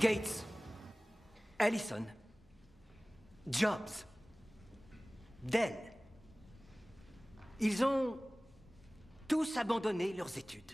Gates, Allison, Jobs, Dell. Ils ont tous abandonné leurs études.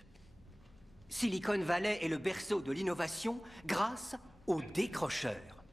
Silicon Valley est le berceau de l'innovation grâce aux décrocheurs.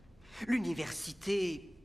L'université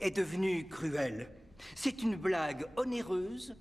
est devenue cruelle. C'est une blague onéreuse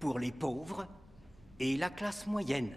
pour les pauvres et la classe moyenne.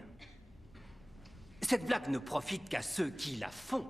Cette blague ne profite qu'à ceux qui la font.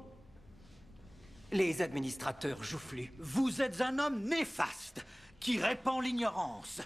Les administrateurs joufflus. Vous êtes un homme néfaste qui répand l'ignorance.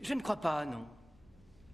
Je ne crois pas, non.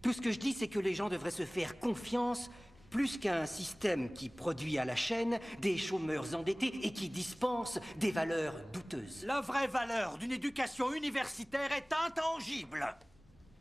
Tout ce que je dis, c'est que les gens devraient se faire confiance plus qu'à un système qui produit à la chaîne des chômeurs endettés et qui dispense des valeurs douteuses. La vraie valeur d'une éducation universitaire est intangible.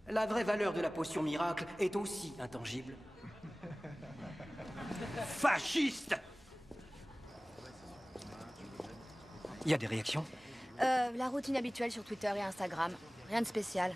La vraie valeur de la potion miracle est aussi intangible. Fasciste Il y a des réactions Euh, la routine habituelle sur Twitter et Instagram. Rien de spécial.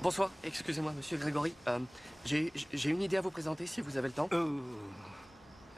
Bonsoir, excusez-moi, monsieur Grégory. Euh, J'ai j'ai une idée à vous présenter si vous avez le temps. Euh,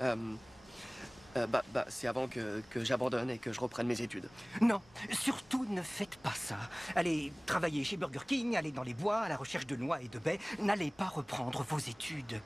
euh, bah, bah, c'est avant que, que j'abandonne et que je reprenne mes études. Non, surtout ne faites pas ça. Allez travailler chez Burger King, allez dans les bois à la recherche de noix et de baies. N'allez pas reprendre vos études.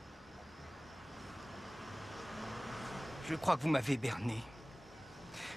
Je crois que vous m'avez berné.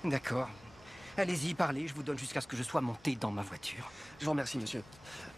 D'accord. Allez-y, parlez, je vous donne jusqu'à ce que je sois monté dans ma voiture. Je vous remercie, monsieur.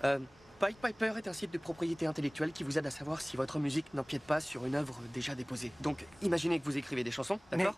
Euh, Pied Piper est un site de propriété intellectuelle qui vous aide à savoir si votre musique n'empiète pas sur une œuvre déjà déposée. Donc, imaginez que vous écrivez des chansons, d'accord?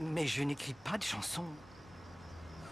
Mais je n'écris pas de chansons.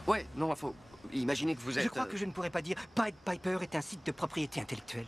Ouais, non, faut... Imaginez que vous êtes... Je crois euh, que je ne pourrais pas dire Pied Piper est un site de propriété intellectuelle.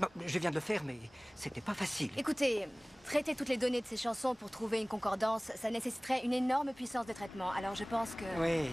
Bon, je viens de le faire, mais c'était pas facile. Écoutez, traiter toutes les données de ces chansons pour trouver une concordance, ça nécessiterait une énorme puissance de traitement. Alors je pense que... Oui,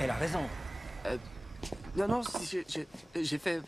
elle a raison. Non, non, si, j'ai- fait...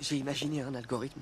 J'ai imaginé un algorithme.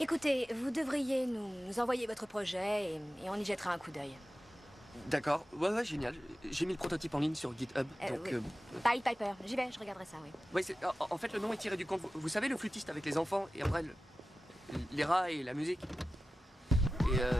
Écoutez, vous devriez nous, nous envoyer votre projet et, et on y jettera un coup d'œil. D'accord, ouais, ouais, génial. J'ai mis le prototype en ligne sur GitHub, Euh, donc... oui. euh, Pied Piper, j'y vais, je regarderai ça, oui. Ouais, c'est- en, fait, le nom est tiré du. Vous, vous savez, le flûtiste avec les enfants et après le- les rats et la musique. Et euh,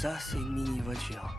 Ça, c'est une mini-voiture.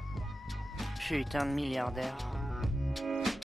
Putain de milliardaire.